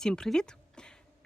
Всім привіт!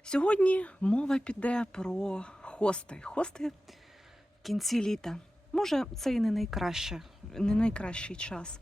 Сьогодні мова піде про хости. Хости в кінці літа. Може, це і не найкраще, не найкращий час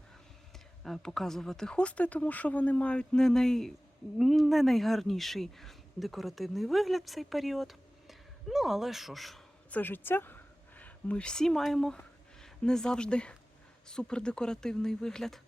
е, показувати хости, тому що вони мають не, най, не найгарніший декоративний вигляд в цей період. Ну, але що ж, це життя. Ми всі маємо не завжди супердекоративний вигляд.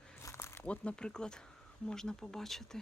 От, наприклад, можна побачити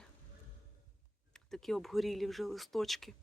такі обгорілі вже листочки.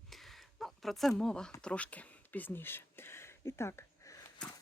Ну, про це мова трошки пізніше. І так,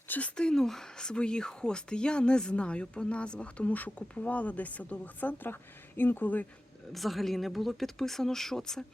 частину своїх хост я не знаю по назвах, тому що купувала десь в садових центрах. Інколи взагалі не було підписано, що це.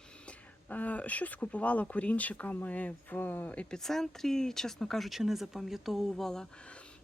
Е, Щось купувала корінчиками в епіцентрі, чесно кажучи, не запам'ятовувала.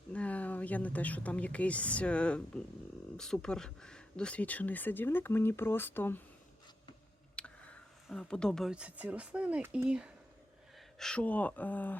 Е, Я не те, що там якийсь е, супер досвідчений садівник, мені просто подобаються ці рослини. І що е,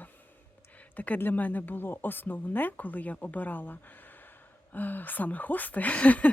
таке для мене було основне, коли я обирала е, саме хости,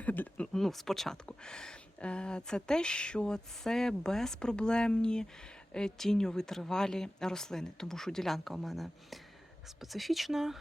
ну, спочатку, е, це те, що це безпроблемні е, тіньовитривалі рослини, тому що ділянка у мене специфічна,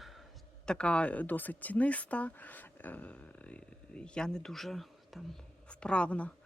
така досить тіниста. Е, Я не дуже там вправна е,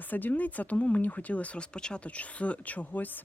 садівниця, тому мені хотілося розпочати з чогось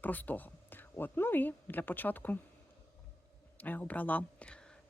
простого. От, ну і для початку я обрала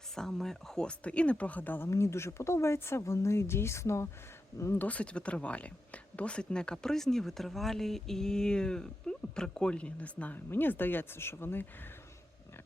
саме хости. І не прогадала. Мені дуже подобається. Вони дійсно досить витривалі, досить не капризні, витривалі і ну, прикольні, не знаю. Мені здається, що вони е,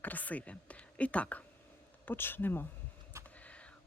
красиві. І так, почнемо.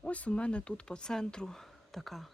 Ось у мене тут по центру така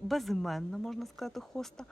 безіменна, можна сказати, хоста.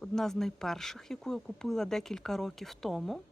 Одна з найперших, яку я купила декілька років тому.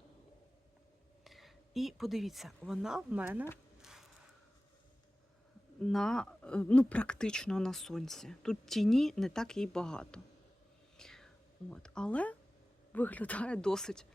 І подивіться, вона в мене на, ну, практично на сонці. Тут тіні не так їй багато. От. Але виглядає досить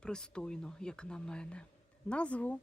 пристойно, як на мене. Назву,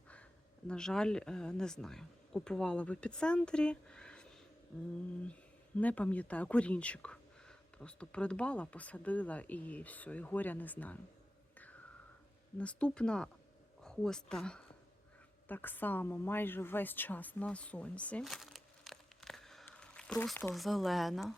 на жаль, е, не знаю. Купувала в епіцентрі. Не пам'ятаю, корінчик. Просто придбала, посадила і все, і горя не знаю. Наступна хоста так само майже весь час на сонці. Просто зелена.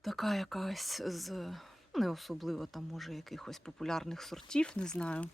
Така якась з ну, не особливо там, може, якихось популярних сортів, не знаю.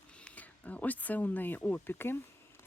Е, Ось це у неї опіки.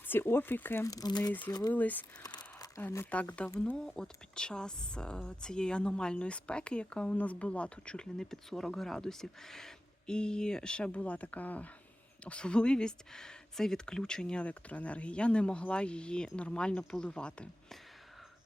Ці опіки у неї з'явились не так давно, от під час е, цієї аномальної спеки, яка у нас була, тут чуть ли не під 40 градусів. І ще була така особливість це відключення електроенергії. Я не могла її нормально поливати.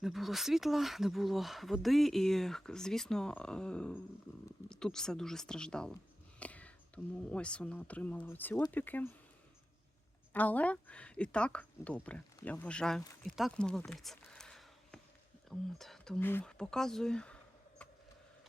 Не було світла, не було води, і, звісно, е, тут все дуже страждало. Тому ось вона отримала ці опіки. Але і так добре, я вважаю. І так молодець. От, тому показую,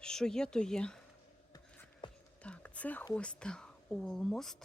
що є, то є. Так, це хоста Almost.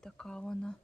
Така вона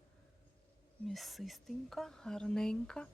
місистенька, гарненька.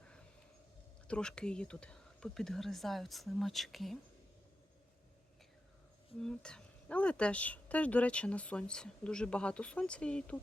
Трошки її тут попідгризають слимачки. От. Але теж, теж, до речі, на сонці. Дуже багато сонця їй тут.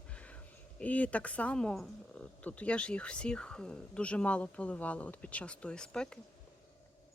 І так само е, тут я ж їх всіх е, дуже мало поливала от під час тої спеки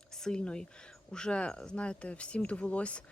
сильної. Уже, знаєте, всім довелось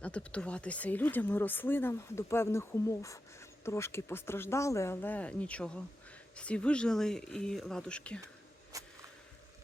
адаптуватися і людям, і рослинам до певних умов. Трошки постраждали, але нічого. Всі вижили і ладушки.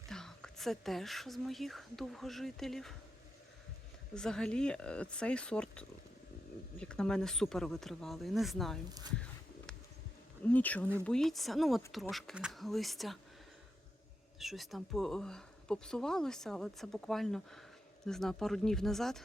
Так, це теж з моїх довгожителів. Взагалі, е, цей сорт, як на мене, супер витривалий. Не знаю. Нічого не боїться. Ну, от трошки листя щось там попсувалося, але це буквально, не знаю, пару днів назад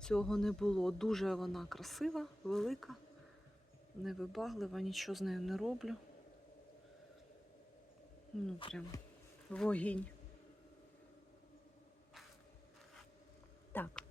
цього не було. Дуже вона красива, велика, невибаглива, нічого з нею не роблю. Ну, прям вогінь. Так.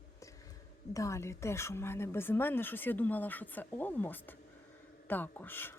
Далі теж у мене безіменне. Щось я думала, що це Almost також.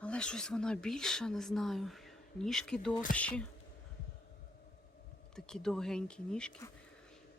Але щось вона більша, не знаю. Ніжки довші. Такі довгенькі ніжки.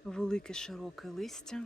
Велике широке листя.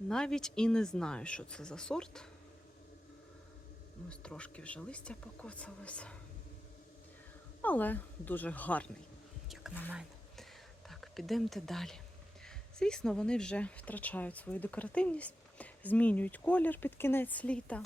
Навіть і не знаю, що це за сорт. Ось трошки вже листя покоцалось. Але дуже гарний, як на мене. Так, підемте далі. Звісно, вони вже втрачають свою декоративність, змінюють колір під кінець літа.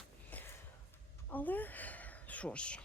Але що ж,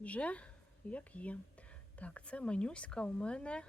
вже як є. Так, це манюська у мене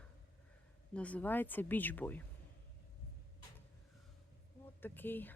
називається Boy. От такий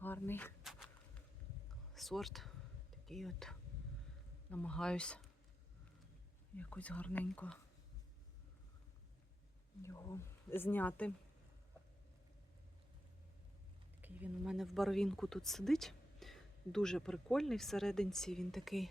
гарний сорт. Такий от намагаюсь якось гарненько його зняти. Такий він у мене в барвінку тут сидить. Дуже прикольний всерединці він такий.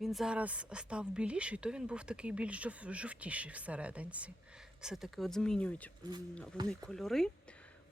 Він зараз став біліший, то він був такий більш жов- жовтіший всерединці. Все-таки от змінюють вони кольори.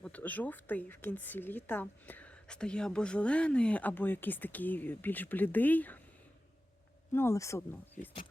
От жовтий в кінці літа стає або зелений, або якийсь такий більш блідий. Ну, але все одно, звісно,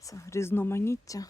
це різноманіття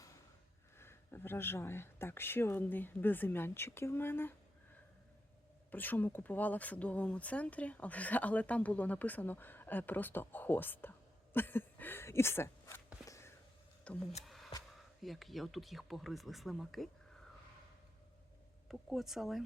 вражає. Так, ще одні безім'янчики в мене. Причому купувала в садовому центрі, але, але там було написано е, просто хоста. І все. Тому, як є, отут їх погризли слимаки, покоцали.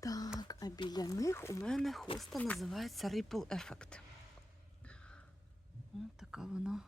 Так, а біля них у мене хоста називається Ripple Effect. Ось така вона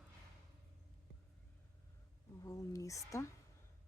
волніста,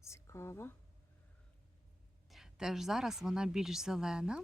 цікава. Теж зараз вона більш зелена.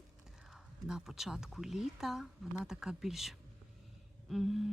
На початку літа вона така більш,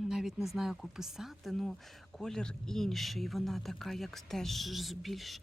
навіть не знаю, як описати, ну колір інший. Вона така, як теж з більш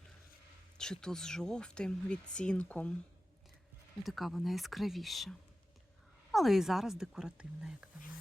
чи то з жовтим відцінком. Ну, така вона яскравіша. Але і зараз декоративна, як на мене.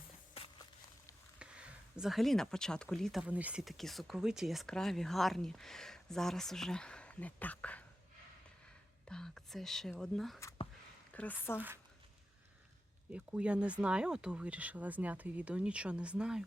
Взагалі на початку літа вони всі такі соковиті, яскраві, гарні. Зараз уже не так. Так, це ще одна краса, яку я не знаю, ото вирішила зняти відео, нічого не знаю.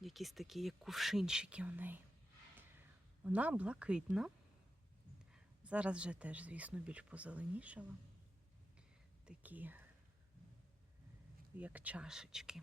Якісь такі, як кувшинчики у неї. Вона блакитна. Зараз вже теж, звісно, більш позеленішала. Такі, як чашечки.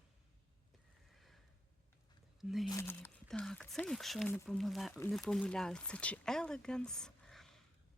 Неї. Так, це, якщо я не, помиля... не помиляюсь, це чи Elegance,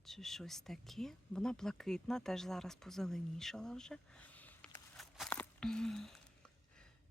чи щось таке. Вона блакитна, теж зараз позеленішала вже.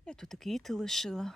Я тут і квіти лишила.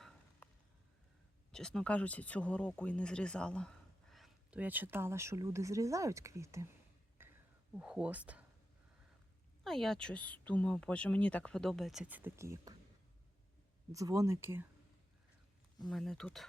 Чесно кажучи, цього року і не зрізала. То я читала, що люди зрізають квіти у хост. А я щось думаю, боже, мені так подобаються ці такі як дзвоники. У мене тут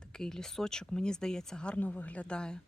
такий лісочок, мені здається, гарно виглядає.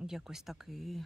Якось так і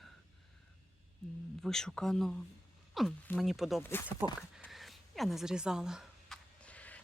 вишукано. Мені подобається поки. Я не зрізала.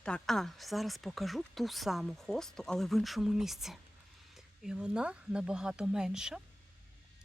Так, а, зараз покажу ту саму хосту, але в іншому місці. І вона набагато менша.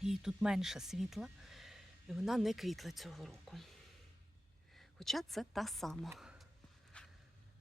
Їй тут менше світла. І вона не квітла цього року. Хоча це та сама.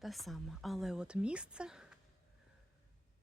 Та сама. Але от місце,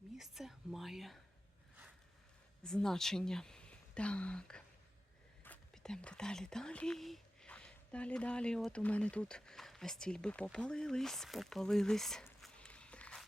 місце має значення. Так. Підемо далі, далі. Далі, далі. От у мене тут астільби попалились, попалились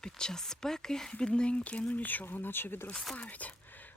під час спеки бідненькі. Ну нічого, наче відростають.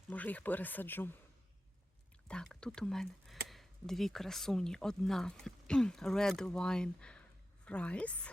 Може їх пересаджу. Так, тут у мене дві красуні. Одна Red Wine Fries.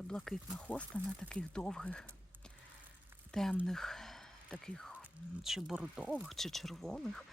Це блакитна хоста на таких довгих, темних, таких чи бордових, чи червоних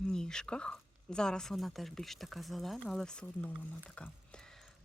ніжках. Зараз вона теж більш така зелена, але все одно вона така,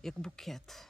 як букет.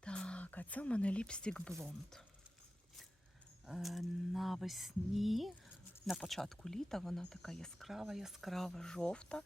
Так, а це в мене ліпстик блонд. Е, Навесні, на початку літа, вона така яскрава, яскрава, жовта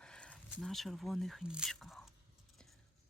на червоних ніжках.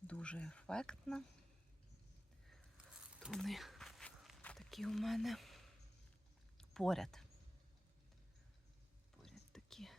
Дуже ефектна. То вони такі у мене поряд. Поряд такі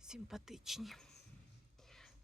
симпатичні.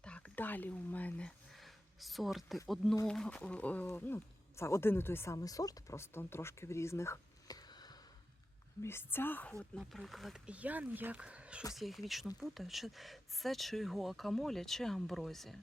Так, далі у мене сорти одного, ну, це один і той самий сорт, просто он трошки в різних місцях. От, наприклад, і я ніяк щось я їх вічно путаю. Чи це чи гуакамолі, чи амброзія.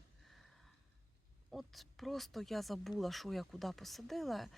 От просто я забула, що я куди посадила,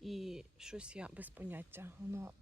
і щось я без поняття. Воно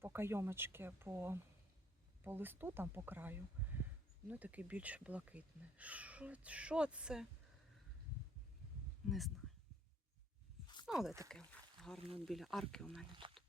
по кайомочки, по, по листу, там по краю, воно таке більш блакитне. Що, це? Не знаю. Ну, але таке гарно біля арки у мене тут.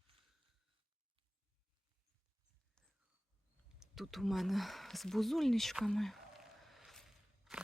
Тут у мене з бузульничками,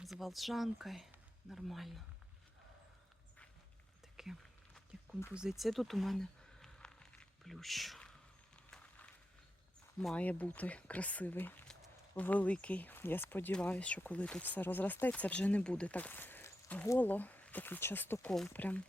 з волжанкою. Нормально. Таке, як композиція. Тут у мене плющ. Має бути красивий, великий. Я сподіваюся, що коли тут все розростеться, вже не буде так голо, такий частокол прям.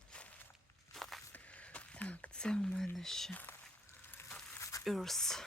Так, це у мене ще Earth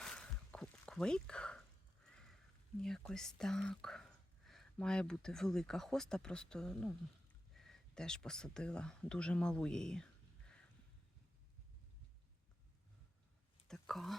Quake. Якось так. Має бути велика хоста, просто ну, теж посадила дуже малу її. Така.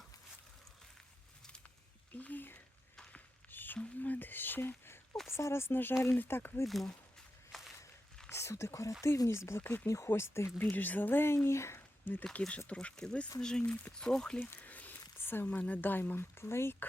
І що в мене ще? От зараз, на жаль, не так видно. Всю декоративність, блакитні хости більш зелені, не такі вже трошки виснажені, підсохлі. Це у мене Diamond Lake,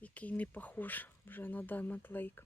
який не похож вже на Diamond Lake.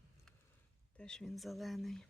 Теж він зелений.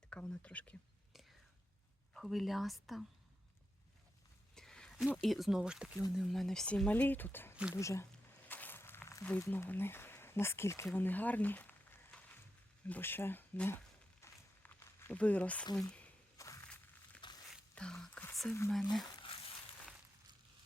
Така вона трошки хвиляста. Ну і знову ж таки вони в мене всі малі. Тут дуже видно вони, наскільки вони гарні, бо ще не виросли. Так, а це в мене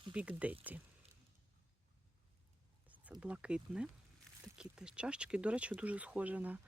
Big Daddy. Це блакитне. Такі теж чашечки. До речі, дуже схоже на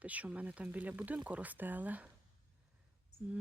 те, що в мене там біля будинку росте, але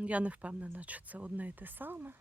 я не впевнена, чи це одне і те саме.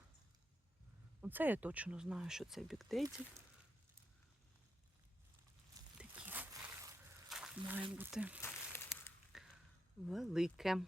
Оце я точно знаю, що це Daddy. Такі має бути велике.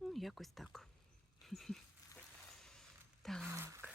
Ну, якось так. Так.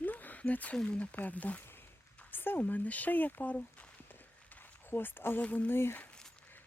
Ну, на цьому, напевно, все. У мене ще є пару хост, але вони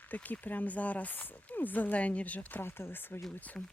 такі прям зараз ну, зелені вже втратили свою цю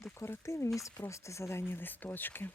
декоративність, просто зелені листочки.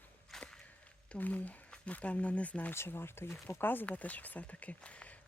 Тому, напевно, не знаю, чи варто їх показувати, чи все-таки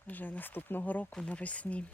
вже наступного року навесні,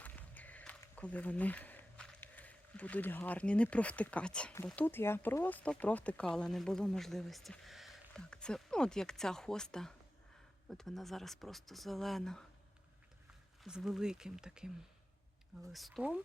коли вони будуть гарні, не провтикати. Бо тут я просто провтикала, не було можливості. Так, це ну, от як ця хоста. От вона зараз просто зелена, з великим таким листом.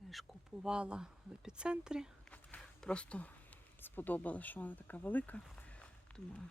Теж купувала в епіцентрі. Просто сподобалося, що вона така велика. Думаю,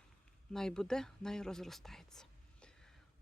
най буде, най розростається.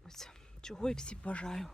Ось, чого і всі бажаю.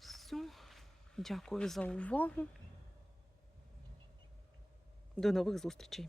Все. Дякую за увагу. До нових зустрічей!